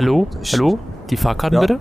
Hallo? Ich- Hallo? Die Fahrkarten Ja. bitte?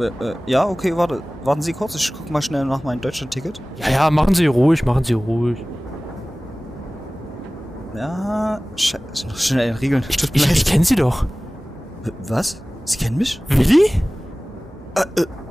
Äh, äh, ja, okay, warte. Warten Sie kurz, ich guck mal schnell nach meinem Deutschland-Ticket. Ja, ja, machen Sie ruhig, machen Sie ruhig. Ja, scheiße, noch schnell regeln. Ich, ich, leid. ich kenne Sie doch. Was? Sie kennen mich? Willi?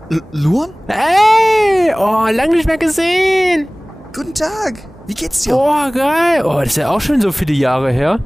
L Luan? Ey! Oh, lang nicht mehr gesehen! Guten Tag. Wie geht's dir? Boah, geil! Oh, das ist ja auch schon so viele Jahre her.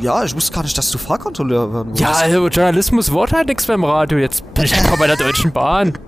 Ja, ich wusste gar nicht, dass du Fahrkontrolleur werden Ja, wolltest. also Journalismus Wort halt nichts beim Radio. Jetzt bin ich einfach bei der Deutschen Bahn.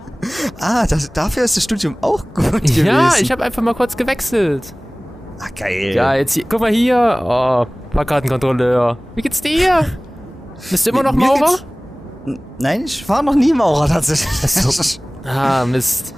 Ah, das, dafür ist das Studium auch gut gewesen. Ja, ich habe einfach mal kurz gewechselt. Ah, geil. Ja, jetzt hier, guck mal hier. Oh, Fahrkartenkontrolleur. Wie geht's dir? Bist du immer noch Mir Maurer? Nein, ich war noch nie Maurer tatsächlich. Ah, Mist.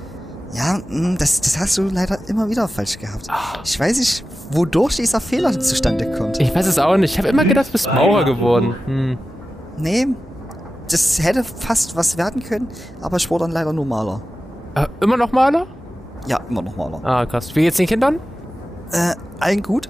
Ja, das, das hast du leider immer wieder falsch gehabt. Ah. Ich weiß nicht, wodurch dieser Fehler zustande kommt. Ich weiß es auch nicht. Ich habe immer gedacht, du bist Maurer geworden. Hm. Nee, das hätte fast was werden können, aber ich wurde dann leider nur Maler. Äh, immer noch Maler? Ja, immer noch Maler. Ah, krass. Wie geht's den Kindern? Äh, allen gut.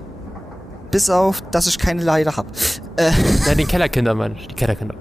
Bis auf, dass ich keine Leide hab. Äh, Ja, den Kellerkindern, meine ich. Die Kellerkinder.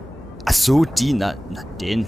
ach so, die, na, na, den.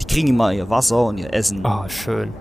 Die kriegen immer ihr Wasser und ihr Essen. Oh, schön.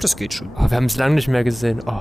Das geht schon. Oh, wir haben es lange nicht mehr gesehen. Oh.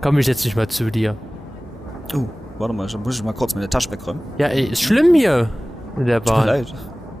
Komm ich jetzt nicht mal zu dir. Oh, warte mal, dann muss ich mal kurz meine Tasche wegräumen. Ja, ey, ist schlimm hier in der Tut mir Bahn. leid.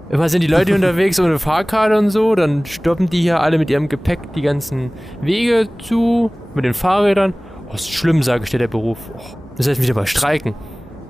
Immer sind die Leute unterwegs ohne Fahrkarte und so, dann stoppen die hier alle mit ihrem Gepäck die ganzen Wege zu, mit den Fahrrädern. Oh, ist schlimm, sage ich dir, der Beruf. Oh, das heißt wieder mal streiken.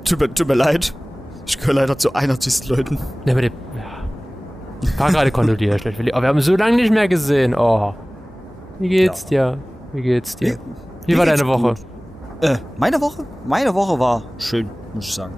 Tut mir, tut mir leid. Ich gehöre leider zu einer diesen Leuten. Ja, aber der, ja. Fahrkarte kontrolliert schlecht. Aber wir haben so lange nicht mehr gesehen. Oh. Wie geht's dir? Wie geht's dir? Mir- Wie mir war deine Woche? Äh, meine Woche? Meine Woche war schön, muss ich sagen.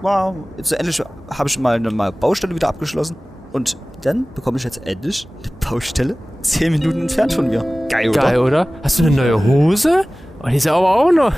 War, jetzt endlich habe ich mal eine mal Baustelle wieder abgeschlossen. Und dann bekomme ich jetzt endlich eine Baustelle 10 Minuten entfernt von mir. Geil, oder? Geil, oder? Hast du eine neue Hose? Oh, die ist aber auch noch.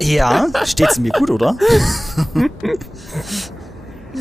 Ja, steht's mir gut, oder?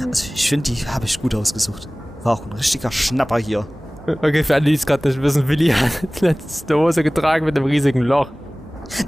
also ich finde, die habe ich gut ausgesucht. War auch ein richtiger Schnapper hier. Okay, für alle, die es gerade nicht wissen, Willi hat die letzte Hose getragen mit einem riesigen Loch.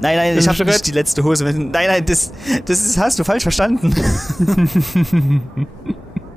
Nein, nein, ich habe nicht die letzte Hose. Nein, nein, das, das ist, hast du falsch verstanden.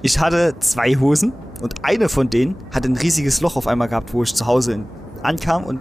ich hatte zwei Hosen und eine von denen hat ein riesiges Loch auf einmal gehabt, wo ich zu Hause ankam und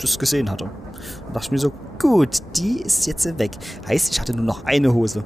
das gesehen hatte. Und dachte ich mir so, gut, die ist jetzt weg. Heißt, ich hatte nur noch eine Hose.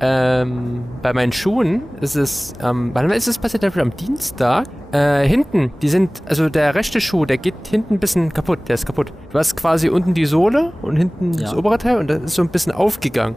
Ähm, bei meinen Schuhen ist es, ähm, wann ist es passiert? Dafür am Dienstag? Äh, hinten, die sind, also der rechte Schuh, der geht hinten ein bisschen kaputt, der ist kaputt. Du hast quasi unten die Sohle und hinten das Ja. obere Teil und das ist so ein bisschen aufgegangen.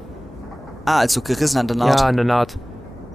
Ah, also gerissen an der Naht. Ja, an der Naht.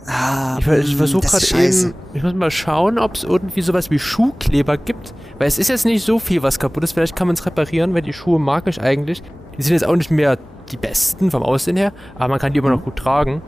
Ah, Ich, ich mm, versuche das gerade eben, ich muss mal schauen, ob es irgendwie sowas wie Schuhkleber gibt. Weil es ist jetzt nicht so viel, was kaputt ist. Vielleicht kann man es reparieren, weil die Schuhe mag ich eigentlich. Die sind jetzt auch nicht mehr die besten vom Aussehen her, aber man kann die immer Mhm. noch gut tragen.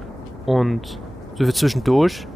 Und so für zwischendurch.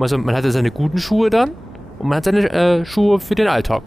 Also man hat ja seine guten Schuhe dann und man hat seine äh, Schuhe für den Alltag.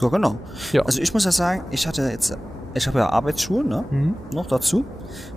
Ja, genau. Ja. Also ich muss ja sagen, ich hatte jetzt, ich habe ja Arbeitsschuhe, ne? Mhm. Noch dazu.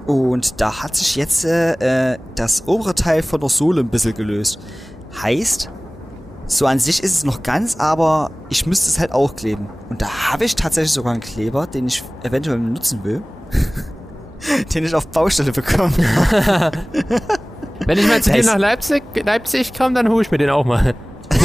Und da hat sich jetzt äh, äh, das obere Teil von der Sohle ein bisschen gelöst. Heißt, so an sich ist es noch ganz, aber ich müsste es halt auch kleben. Und da habe ich tatsächlich sogar einen Kleber, den ich eventuell nutzen will. den ich auf Baustelle bekomme. Wenn ich mal zu dir nach Leipzig, Leipzig komme, dann hole ich mir den auch mal.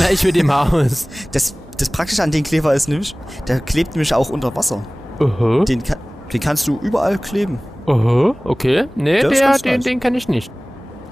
Gleich mit dem Haus. Das, das Praktische an dem Kleber ist nämlich, der klebt nämlich auch unter Wasser. Oho. Den, ka- den kannst du überall kleben. Oho. Okay. Nee, der, ganz den, den kann ich nicht.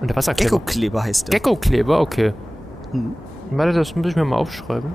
Und der Wasserkleber. Gecko-Kleber heißt der. Gecko-Kleber, okay. Hm. Warte, das muss ich mir mal aufschreiben.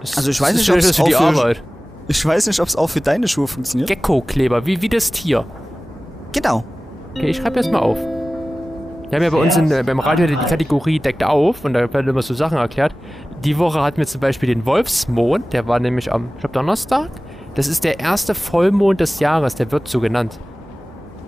Das, Also ich weiß nicht, ob's was für die auch für- Arbeit. Ich weiß nicht, ob es auch für deine Schuhe funktioniert. Gecko-Kleber, wie, wie das Tier. genau. Okay, ich schreibe jetzt mal auf. Wir haben ja bei uns in, äh, beim Radio die Kategorie deckt auf und da werden immer so Sachen erklärt. Die Woche hatten wir zum Beispiel den Wolfsmond, der war nämlich am, ich glaube, Donnerstag. Das ist der erste Vollmond des Jahres, der wird so genannt.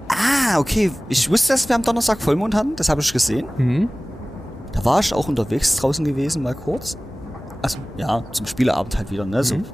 Ah, okay. Ich wusste, dass wir am Donnerstag Vollmond hatten. Das habe ich gesehen. Mhm. Da war ich auch unterwegs draußen gewesen, mal kurz. Also, ja, zum Spieleabend halt wieder, ne? So Mhm.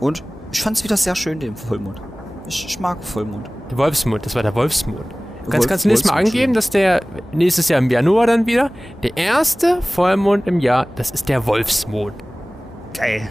Und ich fand es wieder sehr schön, den Vollmond. Ich, ich mag Vollmond. Der Wolfsmond, das war der Wolfsmond. Kannst, kannst du nächstes Mal angeben, dass der nächstes Jahr im Januar dann wieder der erste Vollmond im Jahr, das ist der Wolfsmond. Geil.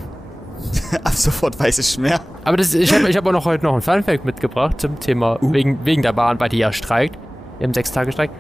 Ab sofort weiß ich mehr. Aber das, ich habe ich hab auch noch heute noch ein Funfact mitgebracht zum Thema, Uh. wegen, wegen der Bahn, weil die ja streikt. Im Sechstagestreik.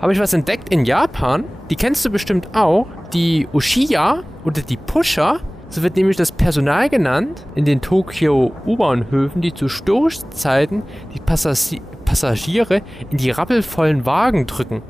habe ich was entdeckt in Japan. Die kennst du bestimmt auch. Die Ushiya oder die Pusher. So wird nämlich das Personal genannt in den Tokio U-Bahnhöfen, die zu Stoßzeiten die Passagiere Passagiere in die rappelvollen Wagen drücken.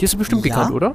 Die ist du bestimmt Ja. bekannt, oder?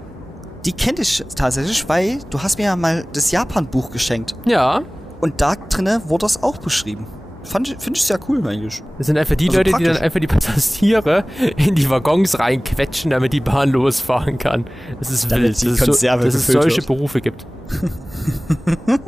Die kenne ich tatsächlich, weil du hast mir ja mal das Japan-Buch geschenkt. Ja. Und da drinne wurde das auch beschrieben. Finde ich sehr cool eigentlich. Das sind einfach die Also Leute, die dann praktisch. einfach die Passagiere in die Waggons reinquetschen, damit die Bahn losfahren kann. Das ist Damit wild, dass es, so, dass es solche wird. Berufe gibt.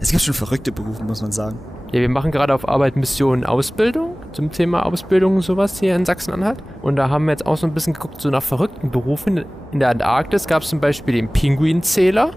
Es gibt schon verrückte Berufe, muss man sagen. Ja, wir machen gerade auf Arbeit Mission Ausbildung zum Thema Ausbildung und sowas hier in Sachsen-Anhalt. Und da haben wir jetzt auch so ein bisschen geguckt, so nach verrückten Berufen. In der Antarktis gab es zum Beispiel den Pinguinzähler.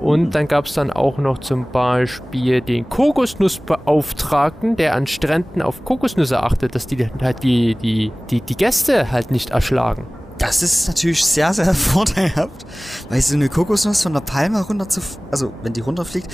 Und dann gab es dann auch noch zum Beispiel den Kokosnussbeauftragten, der an Stränden auf Kokosnüsse achtet, dass die halt die, die, die, die Gäste halt nicht erschlagen. Das ist natürlich sehr, sehr vorteilhaft, weil so eine Kokosnuss von der Palme runter zu, also wenn die runterfliegt,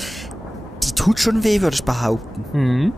die tut schon weh, würde ich behaupten. Mhm.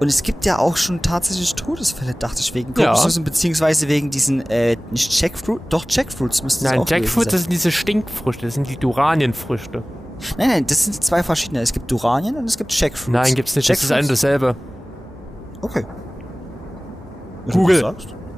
Und es gibt ja auch schon tatsächlich Todesfälle, dachte ich, wegen Ja. Kokosnüssen, beziehungsweise wegen diesen, äh, nicht Jackfruit, doch Jackfruits müssten es Nein, auch Jackfruit, das sind diese Stinkfrüchte, das sind die Duranienfrüchte. Nein, nein, das sind zwei verschiedene. Es gibt Duranien und es gibt Jackfruits. Nein, gibt's nicht, das ist ein und Jackfruits- dasselbe. Okay. Wenn Google.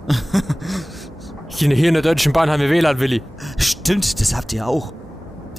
Hier, hier in der Deutschen Bahn haben wir WLAN, Willi. Stimmt, das habt ihr auch.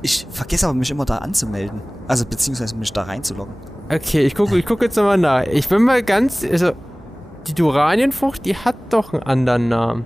Ich vergesse aber mich immer da anzumelden. Also beziehungsweise mich da reinzuloggen. Okay, ich gucke ich guck jetzt nochmal nach. Ich bin mal ganz. Also, die Duranienfrucht, die hat doch einen anderen Namen.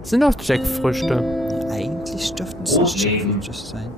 Das sind doch Jackfrüchte. Eigentlich dürften es nicht Jackfruits sein.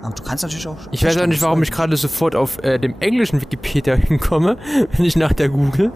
Aber du kannst natürlich auch. Ich weiß auch nicht, warum ich gerade sofort auf äh, dem englischen Wikipedia hinkomme, wenn ich nach der google.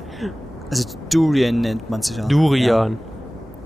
Also Durian nennt man sich ja. Durian.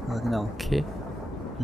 Ja, ja genau. Okay.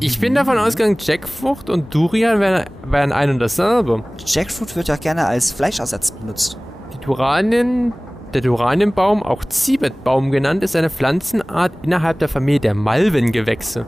Ich bin davon ausgegangen, Jackfrucht und Durian wären, wären ein und dasselbe. Jackfruit wird ja gerne als Fleischersatz benutzt. Die Duranien, der Duranienbaum, auch Zibetbaum genannt, ist eine Pflanzenart innerhalb der Familie der Malvengewächse.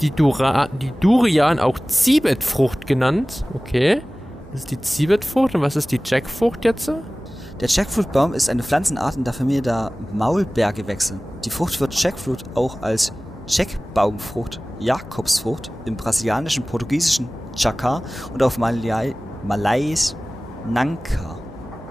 Die, Dura die Durian, auch Zibetfrucht genannt. Okay. Das ist die Zibetfrucht. Und was ist die Jackfrucht jetzt? Der Jackfruitbaum ist eine Pflanzenart in der Familie der Maulbeergewächse. Die Frucht wird Jackfruit auch als Jackbaumfrucht, Jakobsfrucht im brasilianischen, portugiesischen Chakar und auf Malai Malais Nanka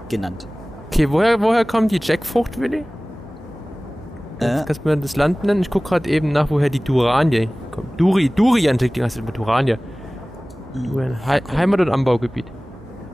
genannt. Okay, woher, woher kommt die Jackfrucht, Willi? Äh, Kannst du mir das Land nennen? Ich gucke gerade eben nach, woher die Duranie kommt. Duri, Durian, die Zeit mit Duranie. Durian, Hei- Heimat- und Anbaugebiet.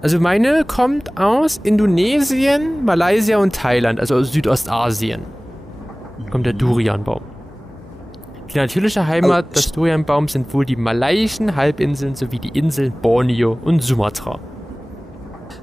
Also meine kommt aus Indonesien, Malaysia und Thailand, also aus Südostasien. Kommt der Durianbaum. Die natürliche Heimat Oh, des Durianbaums sind wohl die malaiischen Halbinseln sowie die Inseln Borneo und Sumatra.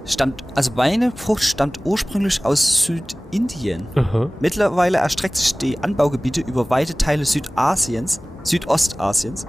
Stammt, also meine Frucht stammt ursprünglich aus Südindien. Aha. Mittlerweile erstreckt sich die Anbaugebiete über weite Teile Südasiens, Südostasiens,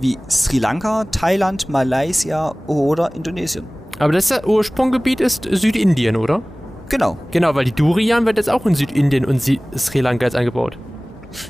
wie Sri Lanka, Thailand, Malaysia oder Indonesien. Aber das ist Ursprunggebiet ist Südindien, oder? Genau. Genau, weil die Durian wird jetzt auch in Südindien und Si- Sri Lanka jetzt angebaut.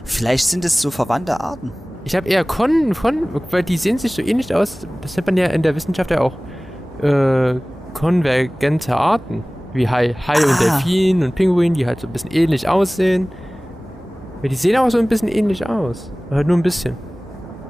Vielleicht sind es so verwandte Arten. Ich habe eher Kon, Kon, weil die sehen sich so ähnlich aus. Das nennt man ja in der Wissenschaft ja auch äh, konvergente Arten. Wie Hai, Hai und Ah. Delfin und Pinguin, die halt so ein bisschen ähnlich aussehen. Ja, die sehen auch so ein bisschen ähnlich aus. Aber Halt nur ein bisschen.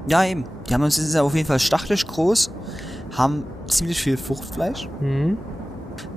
Ja, eben. Die haben, sind auf jeden Fall stachelig groß, haben ziemlich viel Fruchtfleisch. Mhm.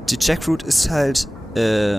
Die Jackfruit ist halt, äh,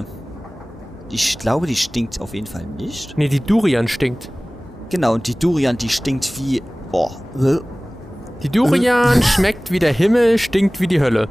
ich glaube, die stinkt auf jeden Fall nicht. Ne, die Durian stinkt. Genau, und die Durian, die stinkt wie, boah, äh, Die Durian schmeckt wie der Himmel, stinkt wie die Hölle.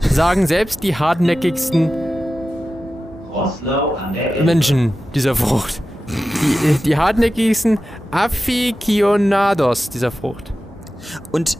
Sagen selbst die hartnäckigsten. Menschen dieser Frucht. Die, die hartnäckigsten Aficionados dieser Frucht. Und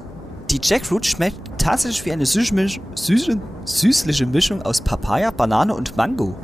die Jackfruit schmeckt tatsächlich wie eine süße süße, süßliche Mischung aus Papaya, Banane und Mango.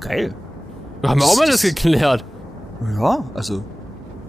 Geil. Haben wir auch mal das geklärt. Ja, also,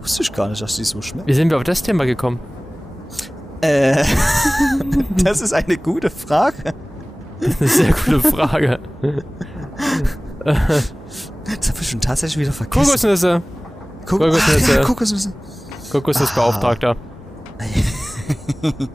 wusste ich gar nicht, dass die so schmeckt. Wie sind wir auf das Thema gekommen? Äh, das ist eine gute Frage. Das ist eine sehr gute Frage. Das habe ich schon tatsächlich wieder vergessen. Kokosnüsse. Kok Kokosnüsse. Ah, ja, Kokosnüsse. Kokosnussbeauftragter.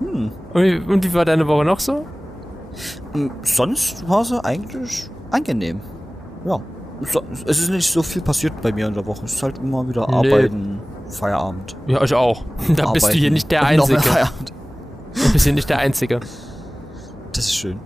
und, wie, und wie war deine Woche noch so? Hm, Sonst war sie eigentlich angenehm. Ja. Es ist nicht so viel passiert bei mir in der Woche. Es ist halt immer wieder Nee. arbeiten, Feierabend. Ja, ich auch. Da bist du hier nicht der Einzige. Feierabend. Du bist hier nicht der Einzige. Das ist schön.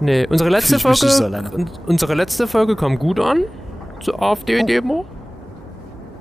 Nee, unsere letzte Fühl so Folge. un- unsere letzte Folge kam gut an. Zur AfD-Demo.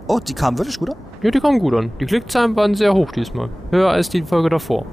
Oh, die kam wirklich gut an? Ja, die kam gut an. Die Klickzahlen waren sehr hoch diesmal. Höher als die Folge davor.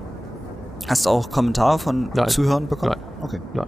Hast du auch Kommentare von Nein. Zuhörern bekommen? Nein. Okay. Nein.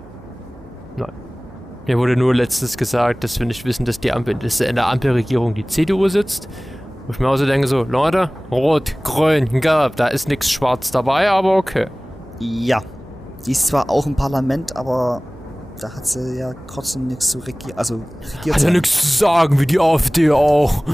Mir wurde nur letztens gesagt, dass wir nicht wissen, dass, die Ampel, dass in der Ampelregierung die CDU sitzt. Wo ich mir auch so denke, so, Leute, rot, grün, gelb, da ist nichts schwarz dabei, aber okay. Ja. Die ist zwar auch im Parlament, aber da hat sie ja trotzdem nichts zu regieren. Also regiert Hat ja nichts zu sagen, wie die AfD auch.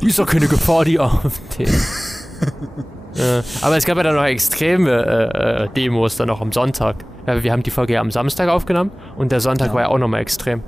die ist doch keine Gefahr, die AfD. äh, aber es gab ja dann noch extreme äh, äh, Demos dann auch am Sonntag. Ja, wir haben die Folge ja am Samstag aufgenommen und der Sonntag Ja. war ja auch nochmal extrem.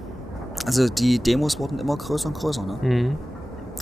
Also die Demos wurden immer größer und größer, ne? Mhm.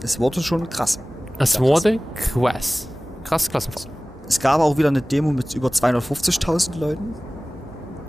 Es wurde schon krass. Es wurde krass. Krass, Klassenfahrt. Es gab auch wieder eine Demo mit über 250.000 Leuten.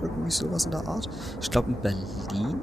Irgendwie sowas in der Art. Ich glaube in Berlin.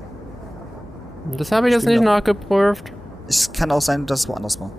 Das habe ich jetzt bin nicht da- nachgeprüft. Es kann auch sein, dass es woanders war.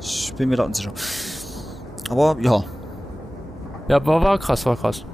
Ich bin mir da unsicher. Aber ja. Ja, war, war krass, war krass.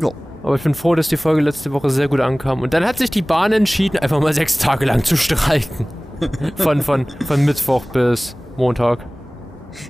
Ja. Aber ich bin froh, dass die Folge letzte Woche sehr gut ankam. Und dann hat sich die Bahn entschieden, einfach mal sechs Tage lang zu streiken. von, von, von Mittwoch bis Montag.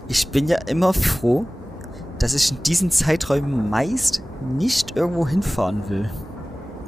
Ich bin ja immer froh, dass ich in diesen Zeiträumen meist nicht irgendwo hinfahren will.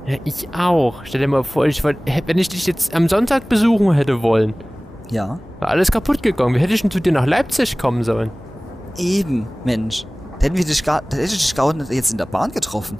Ja, ich auch. Stell dir mal vor, ich wollt, hätt- wenn ich dich jetzt am Sonntag besuchen hätte wollen, Ja. war alles kaputt gegangen. Wie hätte ich denn zu dir nach Leipzig kommen sollen? Eben, Mensch. Da hätten wir dich gar, da hätte ich dich gar nicht jetzt in der Bahn getroffen.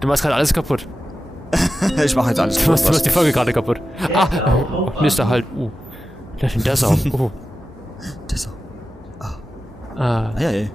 Du machst gerade alles kaputt. ich mache jetzt alles Du machst, du machst die Folge gerade kaputt. Ah, oh, nächster Halt. Uh. Lass ihn das. Oh. Ah. Ah, ja, ja.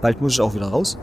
Bald muss ich auch wieder raus.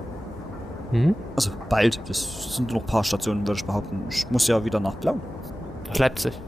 Hm? Also bald. Das sind noch ein paar Stationen, würde ich behaupten. Ich muss ja wieder nach Blau. Nach Leipzig.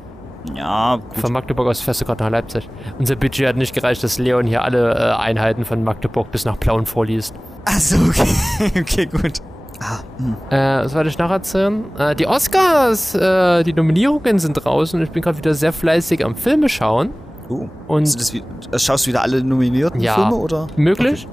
Ja, gut. Von Magdeburg aus fährst du gerade nach Leipzig. Unser Budget hat nicht gereicht, dass Leon hier alle äh, Einheiten von Magdeburg bis nach Plauen vorliest. Achso, okay. okay, gut. Ah, hm. Äh, was wollte ich noch erzählen? Äh, die Oscars, äh, die Nominierungen sind draußen. Ich bin gerade wieder sehr fleißig am Filme schauen. Oh. Und das äh, schaust du wieder alle nominierten Ja. Filme, oder? möglich?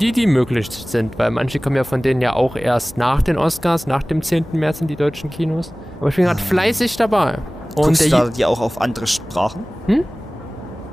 Die, die möglich sind, weil manche kommen ja von denen ja auch erst nach den Oscars, nach dem 10. März in die deutschen Kinos. Aber ich bin gerade fleißig dabei. Und Guckst du da die auch auf andere Sprachen? Hm?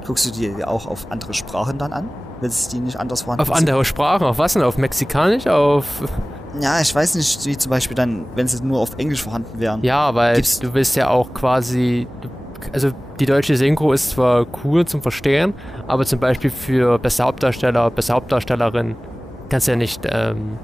Guckst du die auch auf andere Sprachen dann an? Wenn es die nicht anders vorhanden auf andere Sprachen, auf was denn? Auf Mexikanisch? Auf. Ja, ich weiß nicht, wie zum Beispiel dann, wenn sie nur auf Englisch vorhanden wären. Ja, weil Gibt's- du willst ja auch quasi. Du, also die deutsche Synchro ist zwar cool zum Verstehen, aber zum Beispiel für beste Hauptdarsteller, beste Hauptdarstellerin kannst du ja nicht ähm,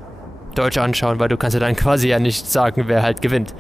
Deutsch anschauen, weil du kannst ja dann quasi ja nicht sagen, wer halt gewinnt.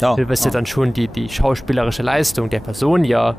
ja. Du wirst ja ah. dann schon die, die schauspielerische Leistung der Person ja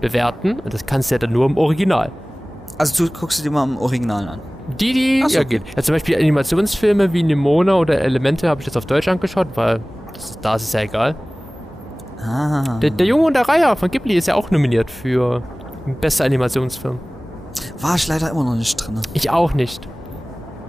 bewerten und das kannst du ja dann nur im Original. Also du guckst du dir mal im Original an. Die, die, so, ja okay. geht. Ja, zum Beispiel Animationsfilme wie Nimona oder Elemente habe ich jetzt auf Deutsch angeschaut, weil das, da ist es ja egal. Ah. Der, der Junge und der Reiher von Ghibli ist ja auch nominiert für bester Animationsfilm. War ich leider immer noch nicht drin. Ich auch nicht.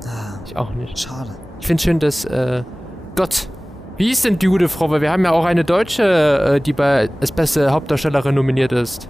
Ah, Ich auch nicht. schade. Ich finde schön, dass, äh, Gott, wie ist denn die gute Frau? Weil wir haben ja auch eine Deutsche, äh, die bei als beste Hauptdarstellerin nominiert ist.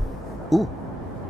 Uh,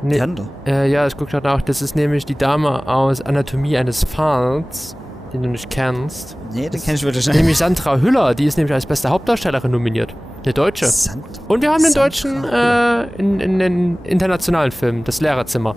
Hände. äh, ja, ich guck gerade nach. Das ist nämlich die Dame aus Anatomie eines Falls, den du nicht kennst. Nee, den kenn ich wirklich nicht. Nämlich Sandra Hüller, die ist nämlich als beste Hauptdarstellerin nominiert. Eine Deutsche. Sand. Und wir haben den deutschen äh, in, in den internationalen Film, das Lehrerzimmer,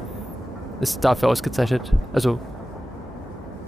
ist dafür ausgezeichnet. Also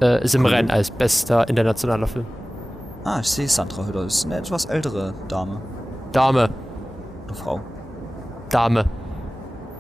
äh, ist im Cool. Rennen als bester internationaler Film. Ah, ich sehe Sandra Hüller. Das ist eine etwas ältere Dame. Dame, Oder Frau. Dame.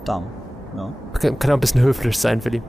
Dame. Ja. Kann, kann auch ein bisschen höflich sein, Willi.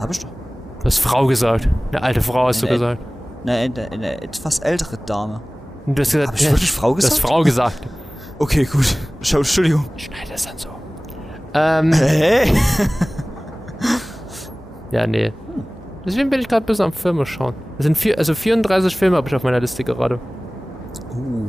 Hab ich doch. Du hast Frau gesagt. Eine alte Frau hast du Nee. gesagt. Eine, eine, eine etwas ältere Dame. Und du hast gesagt, Hab ich wirklich Frau du hast gesagt? Frau gesagt. Okay, gut. Schau, Entschuldigung. Schneid das dann so. Ähm, Hey! ja, nee. Deswegen bin ich gerade ein bisschen am Filme schauen. Es sind vier, also 34 Filme habe ich auf meiner Liste gerade. Uh.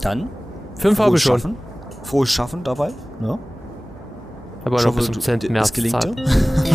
Dann? Fünf habe ich schon. Schaffen. Frohes Schaffen dabei. Ja. Aber Ich noch bis zum du- 10. dir- März. das gelingt Zeit.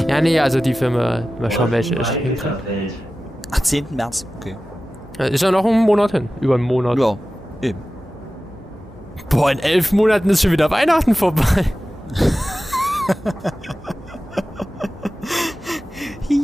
Ja, nee, also die Filme, mal schauen, welche ich hinkriege. Ach, 10. März. Okay. Ist ja noch ein Monat hin. Über einen Monat. Ja, eben. Boah, in elf Monaten ist schon wieder Weihnachten vorbei.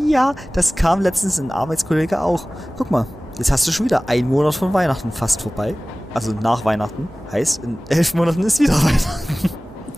Ja, das kam letztens ein Arbeitskollege auch. Guck mal, jetzt hast du schon wieder ein Monat von Weihnachten fast vorbei. Also nach Weihnachten. Heißt, in elf Monaten ist wieder Weihnachten.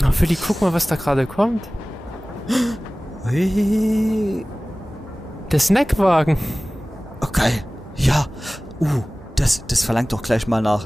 Oh, Philly, guck mal, was da gerade kommt. Hey. Der Snackwagen. Oh, geil. Ja. Uh, das, das verlangt doch gleich mal nach.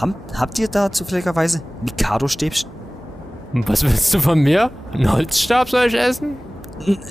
Ham, habt ihr da zufälligerweise Mikado-Stäbchen? Was willst du von mir? Einen Holzstab soll ich essen?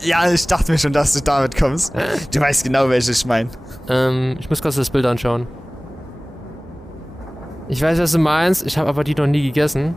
Ja, ich dachte mir schon, dass du damit kommst. Du weißt genau, welches ich meine. Ähm, ich muss kurz das Bild anschauen. Ich weiß, was du meinst, ich habe aber die noch nie gegessen.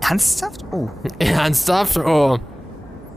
Ernsthaft? Oh, Ernsthaft? Oh.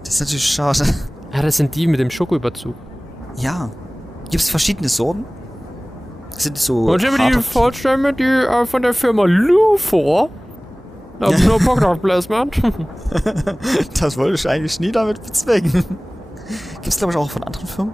das ist natürlich schade. Ja, das sind die mit dem Schokoüberzug. Ja. Gibt es verschiedene Sorten? Sind so. Und ich habe die harter- Vollstämme, die äh, von der Firma Lufor. No, no Product Placement. Das wollte ich eigentlich nie damit bezwecken. Gibt es, glaube ich, auch von anderen Firmen?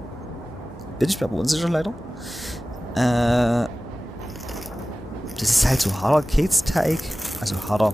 Bin ich mir aber unsicher, leider. Äh. Das ist halt so harter Keksteig. Also harter.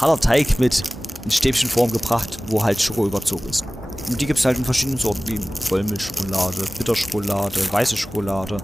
Harter Teig mit in Stäbchenform gebracht, wo halt Schoko überzogen ist. Und die gibt es halt in verschiedenen Sorten, wie Vollmilchschokolade, Bitterschokolade, weiße Schokolade,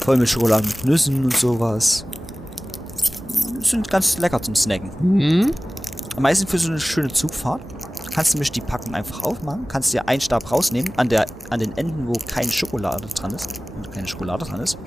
Vollmilchschokolade mit Nüssen und sowas. Sind ganz lecker zum Snacken. hm? Am meisten für so eine schöne Zugfahrt. Kannst du nämlich die Packung einfach aufmachen, kannst dir einen Stab rausnehmen, an, der, an den Enden, wo keine Schokolade dran ist. Und keine Schokolade dran ist.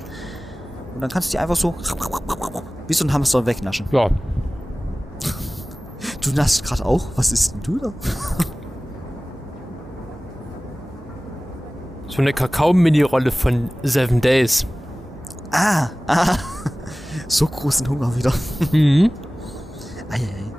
Und dann kannst du die einfach so wie so ein Hamster wegnaschen. Ja. Du naschst gerade auch? Was ist denn du da? So eine Kakao-Mini-Rolle von Seven Days. Ah, ah. So großen Hunger wieder. Mhm. Eieiei.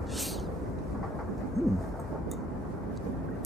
Hm.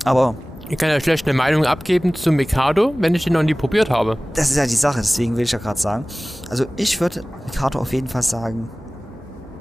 Aber Ich kann ja schlecht eine Meinung abgeben zum Mikado, wenn ich den noch nie probiert habe. das ist ja die Sache, deswegen will ich ja gerade sagen. Also ich würde Mikado auf jeden Fall sagen,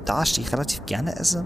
da ich die relativ gerne esse,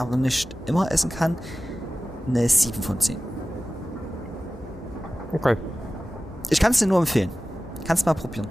aber nicht immer essen kann, eine 7 von 10. Okay. Ich kann es dir nur empfehlen. Kannst mal probieren.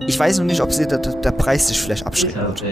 Ich weiß noch nicht, ob sie der, der Preis sich vielleicht abschrecken wird.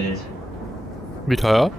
Wie teuer?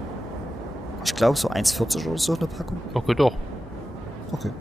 Ich glaube so 1,40 oder so eine Packung. Okay, doch. Okay.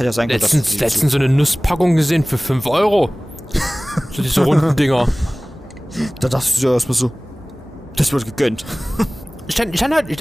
Hätte ja sein können, dass Letztens, sie letztens so eine Nusspackung gesehen für 5 Euro. so diese runden Dinger. Da dachtest du ja erstmal so, das wird gegönnt. Ich stand, ich stand halt, ich,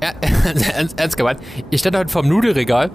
äh, äh, ernst, ernst gemeint, ich stand halt vorm Nudelregal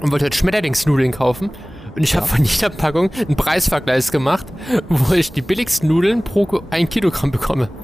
und wollte halt Schmetterlingsnudeln kaufen. Und ich habe von jeder Packung einen Preisvergleich gemacht, wo ich die billigsten Nudeln pro Ko- ein Kilogramm bekomme.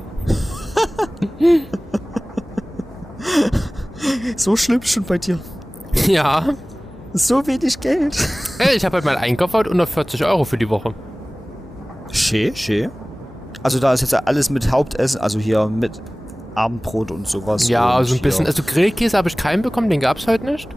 So schlimm schon bei dir. Ja. So wenig Geld. Ey, ich habe halt meinen Einkauf halt unter 40 Euro für die Woche. Schön, schön. Also da ist jetzt alles mit Hauptessen, also hier mit Abendbrot und sowas. Ja, und so ein bisschen. Also Grillkäse habe ich keinen bekommen, den gab's heute nicht.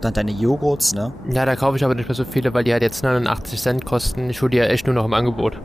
Dann deine Joghurts, ne? Ja, da kaufe ich aber nicht mehr so viele, weil die halt jetzt 89 Cent kosten. Ich hole die ja echt nur noch im Angebot.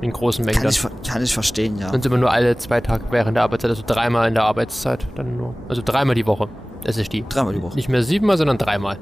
In großen Mengen Kann ich, kann ich verstehen, ja. Und immer nur alle zwei Tage während der Arbeitszeit, also dreimal in der Arbeitszeit. Dann nur. Also dreimal die Woche esse ich die. Dreimal die Woche. Nicht mehr siebenmal, sondern dreimal.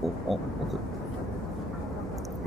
Oh, oh, okay.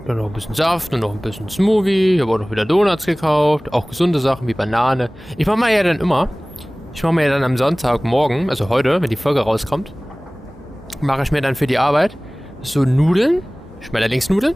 Dann noch ein bisschen Saft und noch ein bisschen Smoothie. Ich habe auch noch wieder Donuts gekauft. Auch gesunde Sachen wie Banane. Ich mache mal ja dann immer. Ich mache mir ja dann am Sonntagmorgen, also heute, wenn die Folge rauskommt, mache ich mir dann für die Arbeit so Nudeln, Schmetterlingsnudeln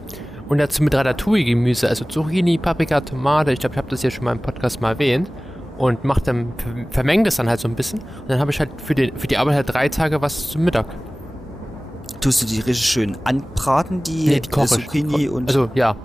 und dazu mit Ratatouille-Gemüse, also Zucchini, Paprika, Tomate. Ich glaube, ich habe das hier schon mal im Podcast mal erwähnt. Und mach dann, ver- vermeng das dann halt so ein bisschen. Und dann habe ich halt für, den, für die Arbeit halt drei Tage was zum Mittag. Tust du die richtig schön anbraten, die, Nee, die koche ich. Zucchini und... Also, ja.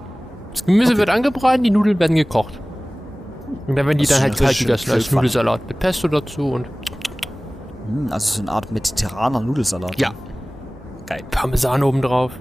Das Gemüse Okay. wird angebraten, die Nudeln werden gekocht. Und dann werden die Das dann halt kalt gegessen als. Nudelsalat mit Pesto dazu und Hm, also so eine Art mediterraner Nudelsalat. ja, Geil. Parmesan obendrauf.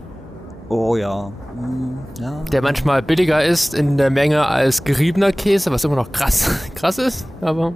Oh ja. Hm, ja. Der manchmal billiger ist in der Menge als geriebener Käse, was immer noch krass, krass ist, aber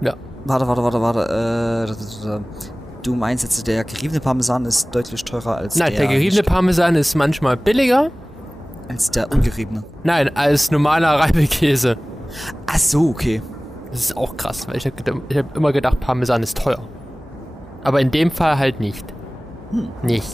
ja. Warte, warte, warte, warte. Äh, du meinst jetzt, der geriebene Parmesan ist deutlich teurer als Nein, der... der geriebene Parmesan ist manchmal billiger. Als der ungeriebene. Nein, als normaler Reibekäse. Ach so, okay. Das ist auch krass, weil ich habe ich hab immer gedacht, Parmesan ist teuer. Aber in dem Fall halt nicht. Nicht.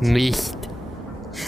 Nicht.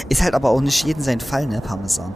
Ist halt aber auch nicht jeden sein Fall, ne, Parmesan.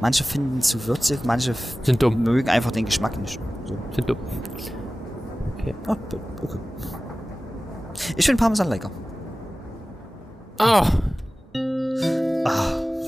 Manche finden zu würzig, manche Sind dumm. mögen einfach den Geschmack nicht. So. Sind dumm. Ah, b- okay. Ich finde Parmesan lecker. Ah,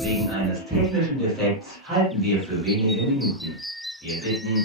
Wegen eines technischen Defekts halten wir für wenige Minuten.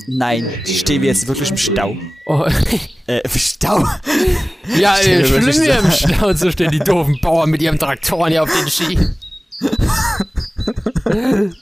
Nein, stehen wir jetzt wirklich im Stau? oh. Äh, im Stau. Ja, ey, schlimm hier im Stau. So stehen die doofen Bauern mit ihrem Traktoren hier auf den Schienen.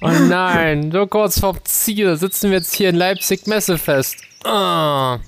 oh nein, so kurz vorm Ziel sitzen wir jetzt hier in Leipzig Messefest. Ah,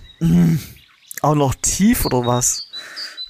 Auch noch tief oder was?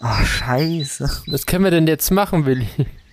Ach, scheiße. was können wir denn jetzt machen, Willi?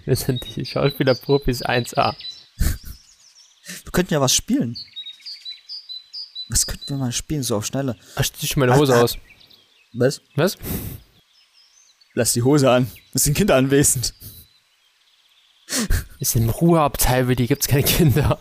Wir sind die Schauspielerprofis 1A. Wir könnten ja was spielen. Was könnten wir mal spielen, so auf Schnelle? Ach, zieh ich meine Hose ah. aus. Was? Was? Lass die Hose an. Es sind Kinder anwesend. Ist im Ruheabteil, Willi, gibt's keine Kinder.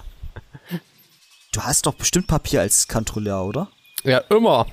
Du hast doch bestimmt Papier als Kontrolleur, oder? Ja, immer.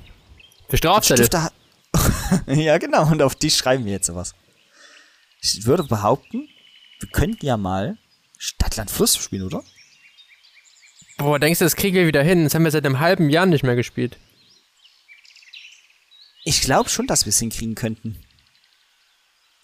Für Strafzettel. Ja, genau. Und auf die schreiben wir jetzt sowas. Ich würde behaupten, wir könnten ja mal Stadtland Fluss spielen, oder? Boah, denkst du, das kriegen wir wieder hin? Das haben wir seit einem halben Jahr nicht mehr gespielt. Ich glaube schon, dass wir es hinkriegen könnten.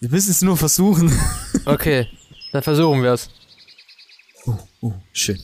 Wir müssen es nur versuchen. Okay, dann versuchen wir es. Oh, oh, schön.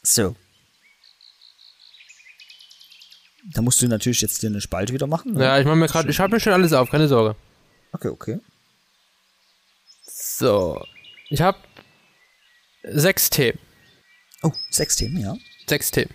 So. Da musst du natürlich jetzt dir eine Spalte wieder machen. ne? Ja, ich mach mir gerade, ich schreibe mir schon alles auf, keine Sorge. Okay, okay. So. Ich habe sechs Themen. Oh, sechs Themen, ja. Sechs Themen.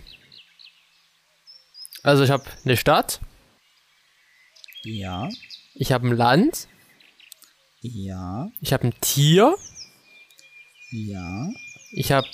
Also ich habe eine Stadt, Ja, ich habe ein Land, ja, ich habe ein Tier, ja. ich habe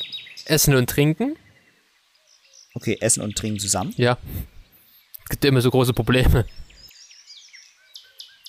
Essen und Trinken. Okay, Essen und Trinken zusammen. Ja. Es gibt immer so große Probleme.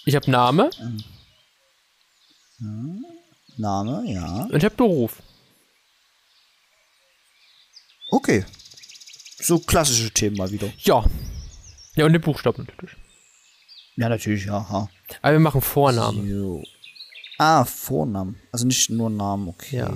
Ich habe Name Name, ja. und ich habe Beruf. Okay. So klassische Themen mal wieder. Ja. Ja, und den Buchstaben natürlich. Ja, natürlich, ja. Ha. Aber wir machen Vornamen. Jo. Ah, Vornamen. Also nicht nur Namen, okay. Ja.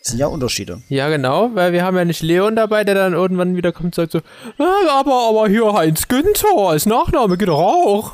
Das sind ja Unterschiede. Ja, genau, weil wir haben ja nicht Leon dabei, der dann irgendwann wieder kommt und sagt so, "Ah, aber, aber hier Heinz Günther als Nachname geht doch auch.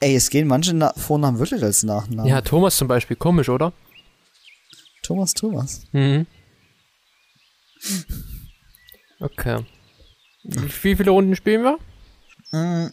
Ey, es gehen manche Na Vornamen wirklich als Nachnamen. Ja, Thomas zum Beispiel, komisch, oder? Thomas, Thomas. Mhm. Okay. Wie viele Runden spielen wir?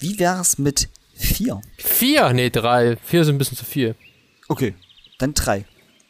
Wie wär's mit vier? Vier? Nee, drei. Vier sind ein bisschen zu viel. Okay. Dann drei.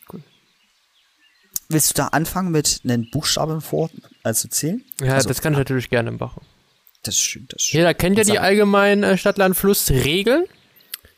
Gut. Willst du da anfangen mit einem Buchstaben vor, also zählen? Ja, Also, das kann ich natürlich gerne machen. Das ist schön, das ist schön. Jeder kennt ja die allgemeinen äh, Stadt-Land-Fluss-Regeln.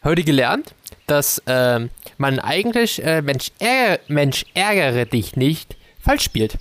Heute gelernt, dass ähm, man eigentlich äh, Mensch, ärger, Mensch ärgere dich nicht falsch spielt.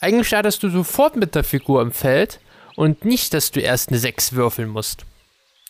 Eigentlich startest du sofort mit der Figur im Feld und nicht, dass du erst eine 6 würfeln musst.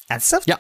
Ernsthaft? Ja.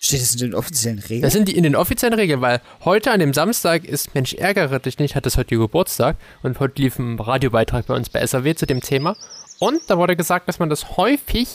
Steht das in den offiziellen Regeln? Das sind die in den offiziellen Regeln, weil heute an dem Samstag ist Mensch ärgere dich nicht, hat das heute Geburtstag und heute lief ein Radiobeitrag bei uns bei SAW zu dem Thema und da wurde gesagt, dass man das häufig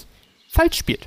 falsch spielt.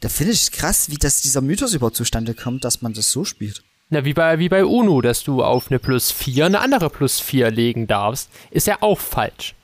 Da finde ich es krass, wie das dieser Mythos überhaupt zustande kommt, dass man das so spielt. Na, wie bei, wie bei UNO, dass du auf eine plus 4 eine andere plus 4 legen darfst, ist ja auch falsch.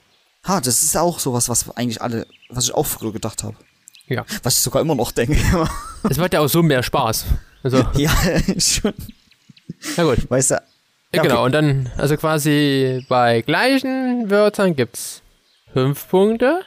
Ha, das ist auch sowas, was eigentlich alle, was ich auch früher gedacht habe. Ja. Was ich sogar immer noch denke. Es macht ja auch so mehr Spaß. Also, ja, schon. na gut. Weißt du? Ja, Ja, genau, okay. und dann, also quasi bei gleichen Wörtern gibt's 5 Punkte,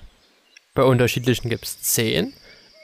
bei unterschiedlichen gibt's 10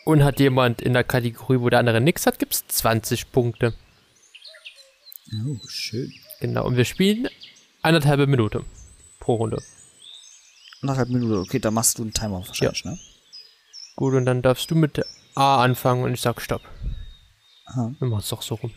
und hat jemand in der Kategorie, wo der andere nichts hat, gibt's 20 Punkte. Oh, schön. Genau, und wir spielen anderthalbe Minute pro Runde. Anderthalb Minuten. Okay, da machst du einen Timer wahrscheinlich, ne? Gut, und dann darfst du mit A anfangen und ich sag Stopp. Aha. Wir machen's doch so rum.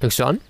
Fängst du an?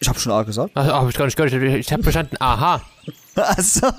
Ich habe schon A gesagt. Ach, hab ich gar nicht gehört. Ich, ich habe verstanden, aha. Achso.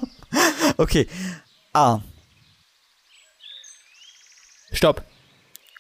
Okay. A. Stopp.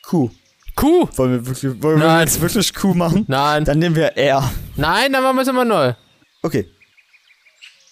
Q. Q. Wollen wir, wirklich, wollen wir Nein. jetzt wirklich Q machen? Nein. Dann nehmen wir R. Nein, dann machen wir es immer neu. Okay.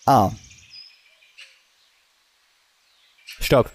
A. Stopp.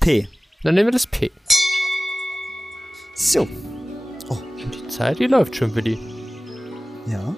P. Dann nehmen wir das P. So. Und die Zeit, die läuft schon, Willi. Ja.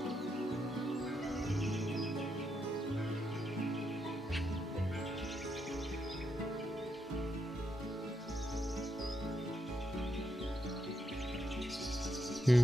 Wir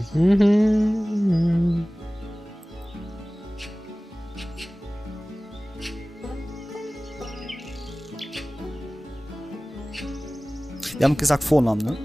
haben gesagt Vornamen, ne?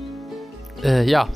Äh, ja.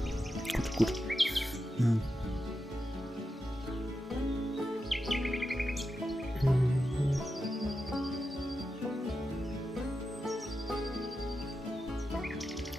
Gut, gut.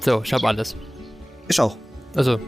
So, ich hab alles. Ich auch. Also.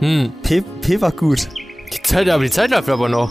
Hm, P, P war gut. die Zeit, aber die Zeit läuft aber noch.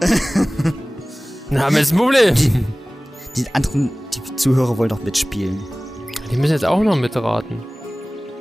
Dann haben wir jetzt ein Problem. Die anderen, die Zuhörer wollen doch mitspielen. Die müssen jetzt auch noch mitraten.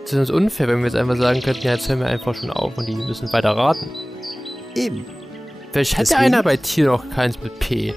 Das ist uns unfair, wenn wir jetzt einfach sagen könnten, ja, jetzt hören wir einfach schon auf und die müssen weiter raten. Eben. Vielleicht hätte Deswegen- einer bei Tier noch keins mit P.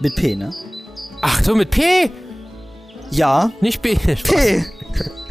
Mit P, ne? Ach so, mit P! Ja. Nicht B. P.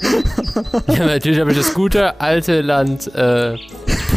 Ja, natürlich habe ich das gute alte Land äh,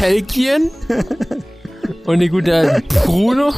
Belgien und die gute alte Bruno.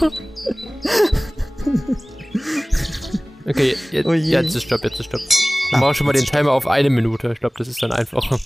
Okay, jetzt, Oh je. jetzt ist Stopp, jetzt ist Stopp. Ah, Dann mach schon mal den jetzt Timer auf eine Minute. Ich glaube, das ist dann einfacher.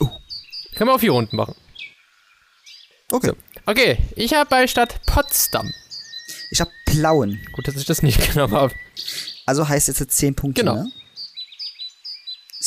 Oh. Kann man auf vier Runden machen. Okay. Okay, ich habe bei Stadt Potsdam. Ich hab blauen. Gut, dass ich das nicht genommen habe. Also heißt jetzt 10 Punkte, Genau. ne?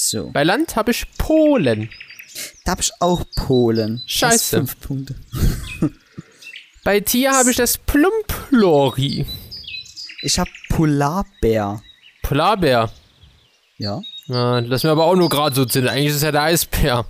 So. Bei Land habe ich Polen. Da hab ich auch Polen. Scheiße. 5 Punkte. Bei Tier habe ich das Plumplori. Ich hab Polarbär. Polarbär. Ja. Ja, lass mir aber auch nur gerade so sind. Eigentlich ist es ja der Eisbär.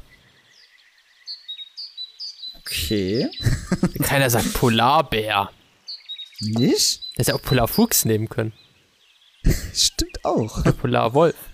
Okay. Keiner sagt Polarbär. Nicht? Hätte ja auch Polarfuchs nehmen können. Stimmt auch. Polarwolf.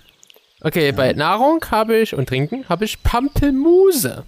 Okay, bei Nahrung habe ich und Trinken habe ich Pampelmuse.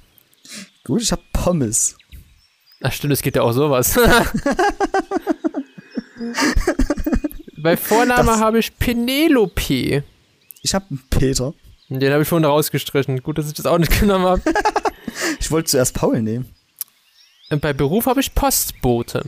Gut, ich hab Pommes. Ach stimmt, es geht ja auch sowas. bei Vorname habe ich Penelope. Ich hab einen Peter. Den habe ich vorhin rausgestrichen. Gut, dass ich das auch nicht genommen habe. Ich wollte zuerst Paul nehmen. Und bei Beruf habe ich Postbote.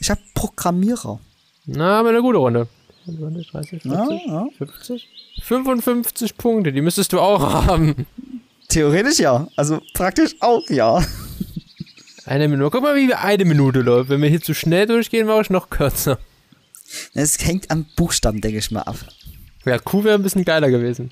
Ich hab Programmierer. Na, aber eine gute Runde. 20, 30, 40, Ja, ja. 50? 55 Punkte, die müsstest du auch haben. Theoretisch ja. Also praktisch auch ja. Eine Minute. Guck mal, wie eine Minute läuft. Wenn wir hier zu schnell durchgehen, mache ich noch kürzer. Es hängt am Buchstaben, denke ich mal, ab. Ja, Q wäre ein bisschen geiler gewesen.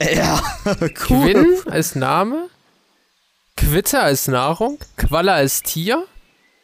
Ja, cool. Quinn als Name, Quitte als Nahrung, Qualle als Tier,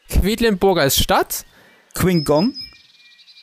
Quedlinburg als Stadt. Queen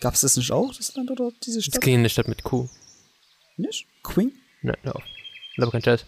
Gong. Gab's das nicht auch, das Land oder diese Stadt? ging eine Stadt mit Q. Nicht? Queen? Nein, auf. Ich glaube kein Scheiß.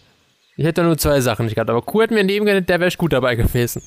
Ich hätte nur zwei Sachen nicht gehabt, aber Q hätten wir neben genannt, der wäre gut dabei gewesen.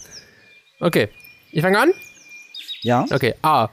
Okay, ich fange an. Ja. Okay, A,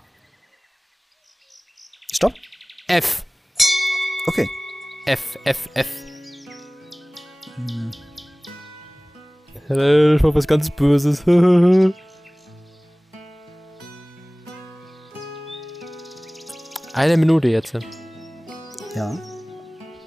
Stopp. F, Okay. F, F, F. Äh, Ich mach was ganz Böses. Eine Minute jetzt. Ja.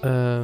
Äh.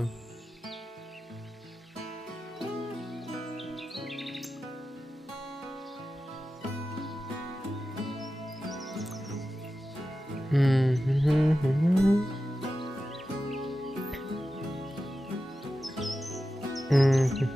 Mhm. Mhm.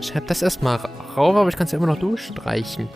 Schreib das erstmal rauf, aber ich kann es ja immer noch durchstreichen.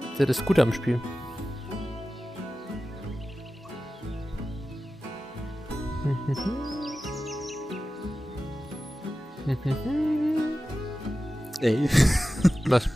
Das ist ja das Gute am Spiel. Ey. Was?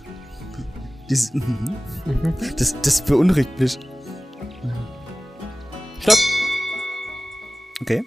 Dieses, mhm. das, das beunruhigt mich. Stopp! Okay.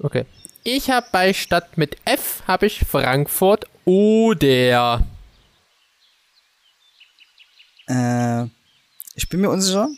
Okay. Ich habe bei Stadt mit F habe ich Frankfurt oder. Äh, ich bin mir unsicher.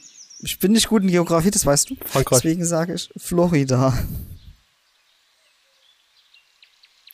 Ich bin nicht gut in Geografie, das weißt du. Frankreich. Deswegen sage ich Florida.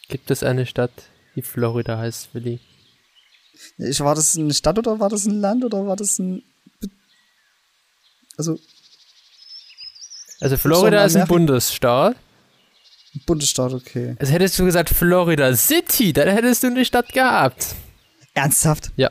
Gibt es eine Stadt, die Florida heißt, Willi? Ich, war das eine Stadt oder war das ein Land oder war das ein. Be- Also, Also Florida ist ein? Bundesstaat Bundesstaat, okay. Also hättest du gesagt Florida City, dann hättest du eine Stadt gehabt. Ernsthaft? Ja.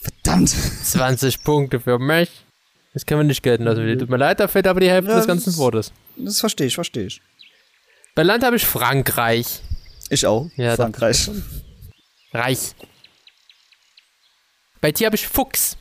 Verdammt. 20 Punkte für mich. Das können wir nicht gelten lassen. Tut mir leid, da fehlt aber die Hälfte Ja, des ganzen das- Wortes. Das verstehe ich, verstehe ich. Bei Land habe ich Frankreich. Ich auch. Ja, Frankreich. Reich. Bei dir habe ich Fuchs.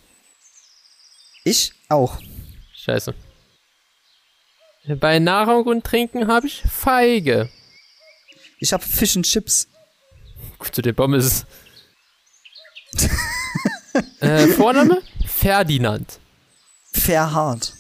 Ich auch. Scheiße. Bei Nahrung und Trinken habe ich Feige. Ich habe Fish and Chips. Gut, zu den Pommes. äh, Vorname? Ferdinand. Ferhard.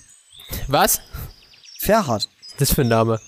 Was? Ferhard. Das für ein Name.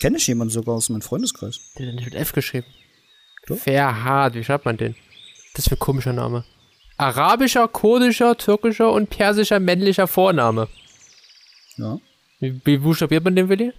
Kenne ich jemanden sogar aus meinem Freundeskreis. Der hat nicht mit F geschrieben. Doch. Ferhard, wie schreibt man den? Das für ein komischer Name. Arabischer, kurdischer, türkischer und persischer männlicher Vorname. Ja. Wie, wie buchstabiert man den, Willi?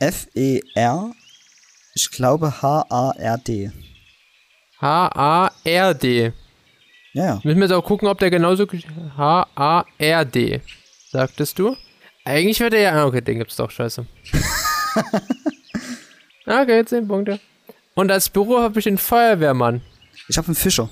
F-E-R. Ich glaube H-A-R-D. H-A-R-D. Ja. Müssen wir jetzt auch gucken, ob der genauso. H-A-R-D. Sagtest du? Eigentlich wird er ja. ah, Okay, den gibt's doch, scheiße. okay, 10 Punkte. Und als Büro habe ich den Feuerwehrmann. Ich habe einen Fischer.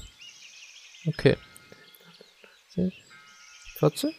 Okay. 40?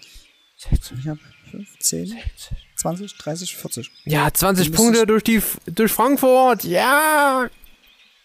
Ich habe 15, 20, 30, 40. Ja, 20 Du Punkte durch, die, durch Frankfurt. Ja!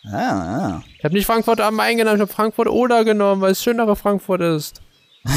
Ah, ah. Ich habe nicht Frankfurt am Main genommen, ich habe Frankfurt Oder genommen, weil es schönere Frankfurt ist.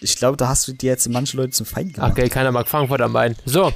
Ich glaube, da hast du dir jetzt manche Leute zum Feind gemacht. Okay, keiner mag Frankfurt am Main. So.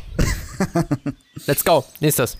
Let's go. Nächstes.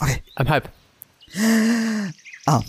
Okay. Am Halb. Ah.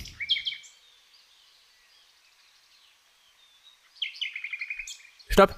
Stopp.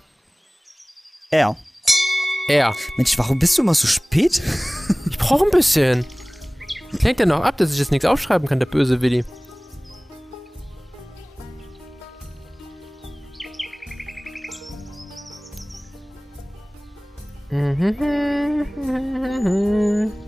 R. Er. Mensch, warum bist du immer so spät? Ich brauche ein bisschen. Klingt ja noch ab, dass ich jetzt nichts aufschreiben kann, der böse Willi.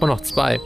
Und noch zwei.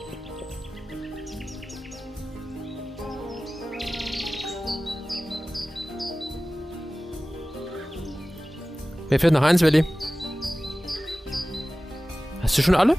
Mir fehlt noch eins, Willi. Hast du schon alle?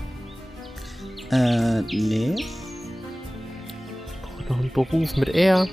Äh, nee. Noch ein Beruf mit R.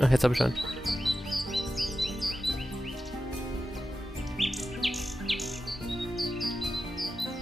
Ach, jetzt habe ich einen.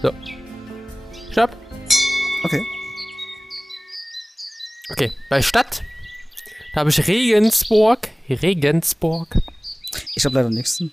So. Stopp. Okay. Okay, bei Stadt. Da habe ich Regensburg. Regensburg. Ich habe leider nichts.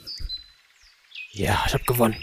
Ja, ich habe gewonnen.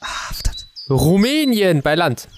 Ah, verdammt. Rumänien bei Land.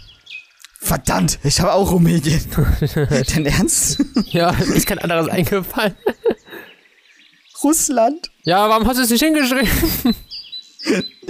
Verdammt, ich habe auch Rumänien. Dein Ernst? Ja, ist kein anderes eingefallen. Russland? Ja, warum hast du es nicht hingeschrieben?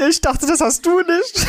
Ich dachte, das hast du nicht.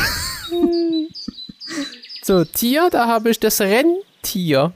So, Tier, da habe ich das Rentier.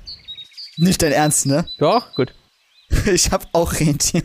Nicht dein Ernst, ne? Doch, gut. Ich habe auch Rentier.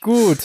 Gut.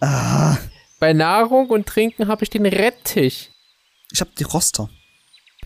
Ah, Bei Nahrung und Trinken habe ich den Rettich. ich habe die Roster.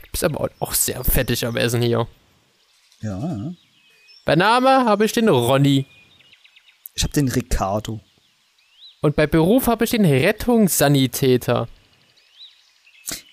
Du bist aber auch sehr fettig am Essen hier. Ja. Bei Name habe ich den Ronny. Ich habe den Ricardo. Und bei Beruf habe ich den Rettungssanitäter.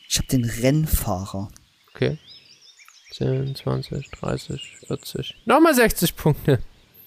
Ich habe den Rennfahrer. Okay. 10, 20, 30, 40. Nochmal 60 Punkte.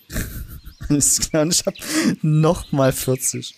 Alles klar, und ich habe nochmal 40.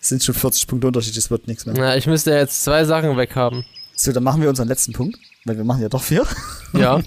Es sind schon 40 Punkte Unterschied, es wird nichts mehr. Na, ich müsste jetzt zwei Sachen weghaben. So, dann machen wir unseren letzten Punkt, weil wir machen ja doch vier. Ja,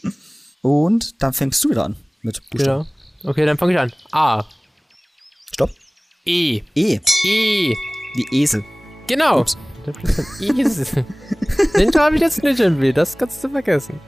Und dann fängst du wieder an mit Buchstaben. genau. Okay, dann fange ich an. A. Stopp. E. E, E. wie Esel. Genau. Ups. Esel. Den habe ich jetzt nicht im Weh, das kannst du vergessen.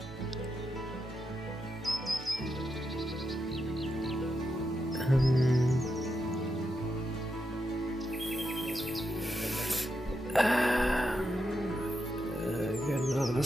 Ähm.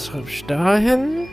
Jetzt ich dahin.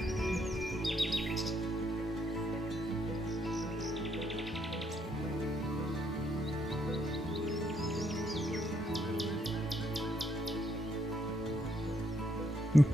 Hm.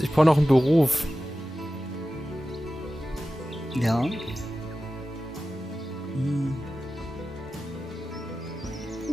Ich brauche noch einen Beruf. Ja.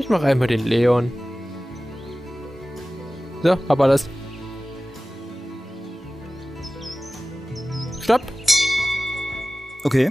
Ich mache einmal den Leon. So, hab alles. Stopp. Okay.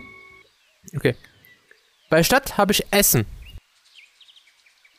Okay. Bei Stadt habe ich Essen.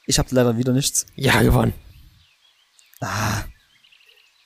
Ich habe leider wieder nichts. Ja, gewonnen. Ah,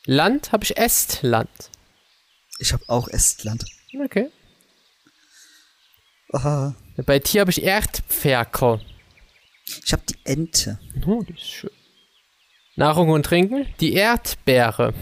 Land habe ich Estland. ich habe auch Estland. Okay. Ah, Bei Tier habe ich Erdpferkel. Ich habe die Ente. Oh, das ist schön. Nahrung und Trinken? Die Erdbeere.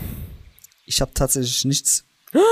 Ich habe tatsächlich nichts.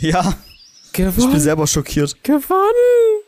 Ja, ich bin Gewonnen. selber schockiert. Gewonnen.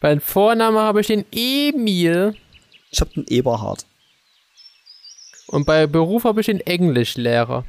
Beim Vorname habe ich den Emil. Ich habe den Eberhard. Und bei Beruf habe ich den Englischlehrer.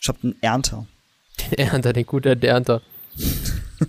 Ich habe den Ernter. Den Ernter, den guten Ernter.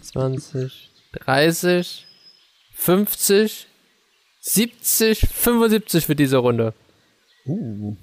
20, 30, 50, 70, 75 für diese Runde. Uh.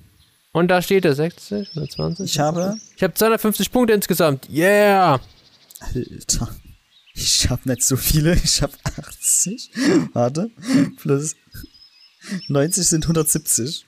Und da steht er 60, 120. Ich habe. Ich habe 250 Punkte insgesamt. Yeah! Alter. Ich habe nicht so viele. Ich habe 80. Warte. Plus 90 sind 170.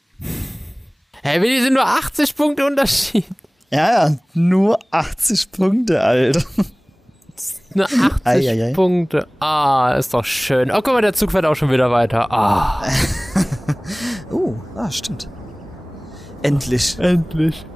Hey, Willi, sind nur 80 Punkte Unterschied. Ja, ja. Nur 80 Punkte, Alter. Nur 80 Ei, ei, ei. Punkte. Ah, ist doch schön. Oh, guck mal, der Zug fährt auch schon wieder weiter. Ah. Oh, ah, stimmt. Endlich. Endlich.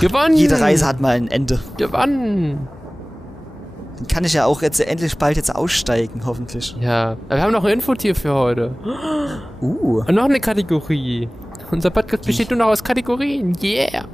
Gewonnen! Jede Reise hat mal ein Ende. Gewonnen! Dann kann ich ja auch jetzt endlich bald jetzt aussteigen, hoffentlich. Ja, wir haben noch ein Infotier für heute. Uh. Und noch eine Kategorie. Unser Podcast besteht nur noch aus Kategorien. Yeah!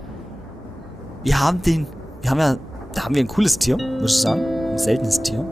Wir haben den. Wir haben ja. Da haben wir ein cooles Tier, muss ich sagen. Ein seltenes Tier.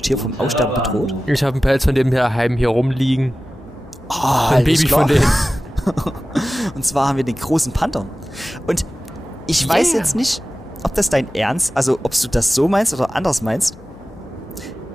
Tier vom Aussterben bedroht. Ich habe einen Pelz von dem hier heim hier rumliegen. Oh, Ein Baby von dem. Und zwar haben wir den großen Panther. Und ich weiß Yeah. jetzt nicht, ob das dein Ernst, also ob du das so meinst oder anders meinst.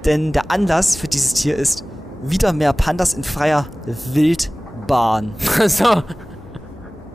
Denn der Anlass für dieses Tier ist wieder mehr Pandas in freier Wildbahn. so.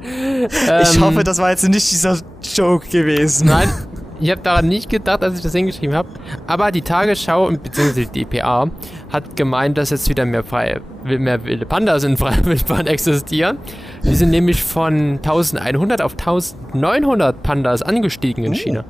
ich Ähm, hoffe, das war jetzt nicht dieser Joke gewesen. Nein, ich habe daran nicht gedacht, als ich das hingeschrieben habe. Aber die Tagesschau bzw. die DPA hat gemeint, dass jetzt wieder mehr freie, mehr wilde Pandas in freier Wildbahn existieren. Die sind nämlich von 1100 auf 1900 Pandas angestiegen in Oh. China.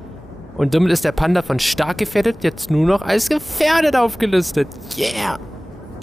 Und damit ist der Panda von stark gefährdet jetzt nur noch als gefährdet aufgelistet. Yeah!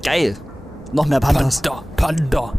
Geil. Noch mehr Pandas. Panda, Panda.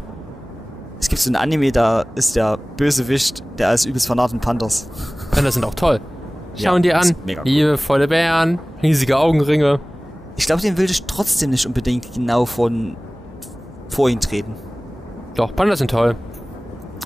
Es gibt so ein Anime, da ist der Bösewicht, der ist übelst fanat in Pandas. Pandas sind auch toll. Ja, Schauen dir an. cool. Liebevolle Bären, riesige Augenringe. Ich glaube, den will ich trotzdem nicht unbedingt genau von vor ihn treten. Doch, Pandas sind toll.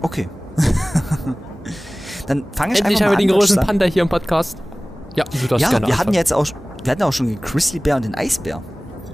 Okay. Dann fange ich Endlich einfach haben wir mal den an, großen. Panda hier im Podcast. Ja, du darfst Ja, gerne wir hatten anfangen. jetzt auch, wir hatten auch schon den Grizzlybär und den Eisbär.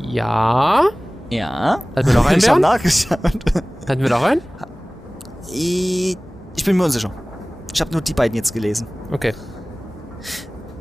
Ja. Ja. Hatten wir noch einen Ich habe nachgeschaut. Hatten wir noch einen? Ich bin mir unsicher. Ich habe nur die beiden jetzt gelesen. Okay.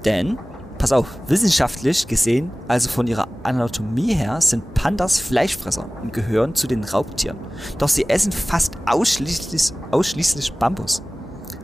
Denn, pass auf, wissenschaftlich gesehen, also von ihrer Anatomie her, sind Pandas Fleischfresser und gehören zu den Raubtieren. Doch sie essen fast ausschließlich, ausschließlich Bambus.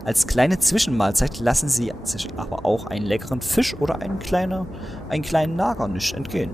Als kleine Zwischenmahlzeit lassen sie sich aber auch einen leckeren Fisch oder einen, kleiner, einen kleinen Nager nicht entgehen.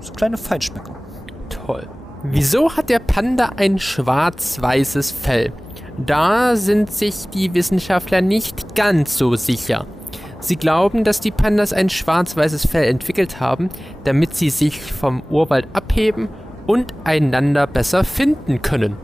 So kleine Feinschmecker. Toll. Wieso hat der Panda ein schwarz-weißes Fell? Da sind sich die Wissenschaftler nicht ganz so sicher. Sie glauben, dass die Pandas ein schwarz-weißes Fell entwickelt haben, damit sie sich vom Urwald abheben und einander besser finden können.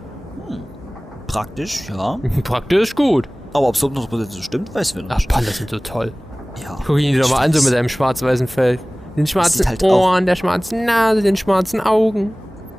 Praktisch, ja. Praktisch gut. Aber ob es 100% so stimmt, weiß wir noch Ach, nicht. Pandas sind so toll. Ja. Guck ihn dir doch mal an, so mit seinem schwarz-weißen Fell. Den schwarzen halt Ohren, der schwarzen Nase, den schwarzen Augen.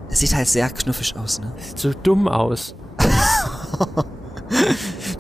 Es sieht halt sehr knuffig aus, ne? Sieht so dumm aus.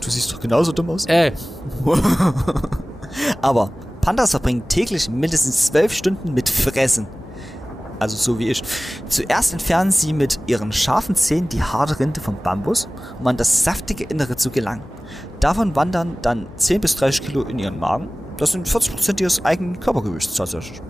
Du siehst doch genauso dumm aus. Ey, Aber Pandas verbringen täglich mindestens zwölf Stunden mit Fressen. Also so wie ich. Zuerst entfernen sie mit ihren scharfen Zähnen die harte Rinde vom Bambus, um an das saftige Innere zu gelangen. Davon wandern dann 10 bis 30 Kilo in ihren Magen. Das sind 40% ihres eigenen Körpergewichts tatsächlich.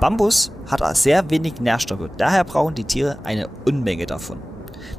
Bambus hat sehr wenig Nährstoffe, daher brauchen die Tiere eine Unmenge davon.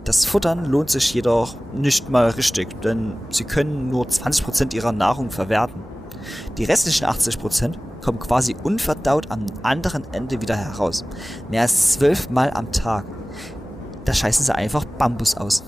Das Futtern lohnt sich jedoch nicht mal richtig, denn sie können nur 20% ihrer Nahrung verwerten. Die restlichen 80% kommen quasi unverdaut am anderen Ende wieder heraus. Mehr als zwölfmal am Tag. Da scheißen sie einfach Bambus aus.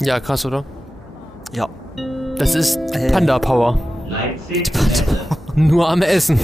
Ja, krass, oder? Ja. Das ist Äh. Leipzig, Ende. Nur am Essen.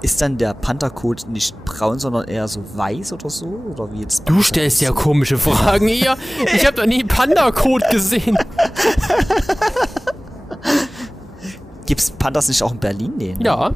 Ist dann der Pantherkot nicht braun, sondern eher so weiß oder so? Oder wie jetzt? Du stellst ja komische Fragen hier. Ich habe doch nie Panda-Code gesehen. Gibt's Pandas nicht auch in Berlin? Nee. ne? Ja,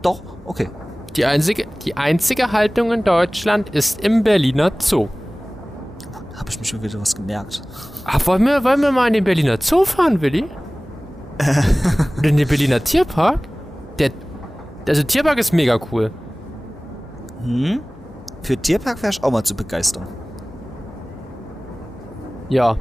Doch, okay. die einzige, die einzige Haltung in Deutschland ist im Berliner Zoo. Habe ich mir schon wieder was gemerkt. Ach, wollen wir, wollen wir mal in den Berliner Zoo fahren, Willi? Oder in den Berliner Tierpark? Der, also Tierpark ist mega cool. Hm? Für Tierpark wäre ich auch mal zu begeistern. Ja,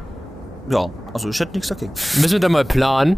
Ja, also ich hätte nichts dagegen. müssen wir dann mal planen,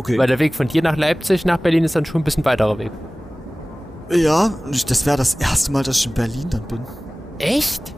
Okay. weil der Weg von dir nach Leipzig nach Berlin ist dann schon ein bisschen weiterer Weg. ja, das wäre das erste Mal, dass ich in Berlin dann bin. Echt?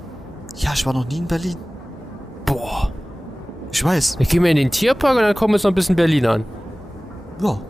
Ja, ich war noch nie in Berlin. Boah. Ich weiß. Dann gehen wir in den Tierpark und dann kommen wir uns noch ein bisschen Berlin an. Ja.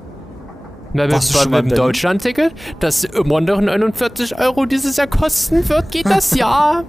Weil Warst du mit, schon mit? Deutschland-Ticket, das immer noch 49 Euro dieses Jahr kosten wird, geht das Jahr.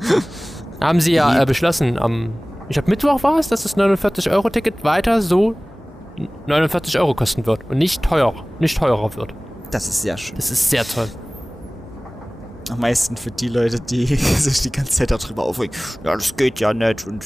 Haben sie ja äh, beschlossen am, ich glaube Mittwoch war es, dass das 49-Euro-Ticket weiter so 49 Euro kosten wird und nicht teuer, nicht teurer wird. Das ist sehr schön. Das ist sehr toll. Am meisten für die Leute, die sich die ganze Zeit darüber aufregen. Ja, das geht ja nicht und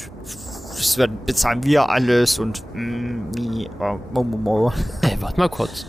das werden, bezahlen wir alles und mm, äh, mo, mo, mo. Ey, warte mal kurz.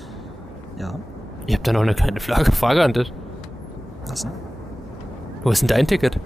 Ja, Ich habe da noch eine kleine Frage, Frage an dich. was denn? Wo ist denn dein Ticket?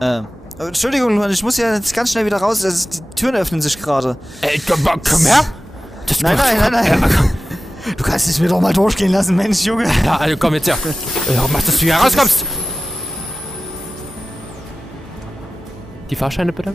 Ähm, äh, Entschuldigung, ich muss ja jetzt ganz schnell wieder raus. Ist, die Türen öffnen sich gerade. Ey, komm, komm her! Das Nein, nein, nein, nein. Du kannst es mir doch mal durchgehen lassen, Mensch, Junge. Ja, also komm jetzt her. Ja, mach, dass du hier rauskommst. Die Fahrscheine bitte?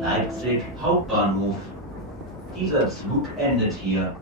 Leipzig Hauptbahnhof. Dieser Zug endet hier.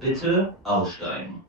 Bitte aussteigen.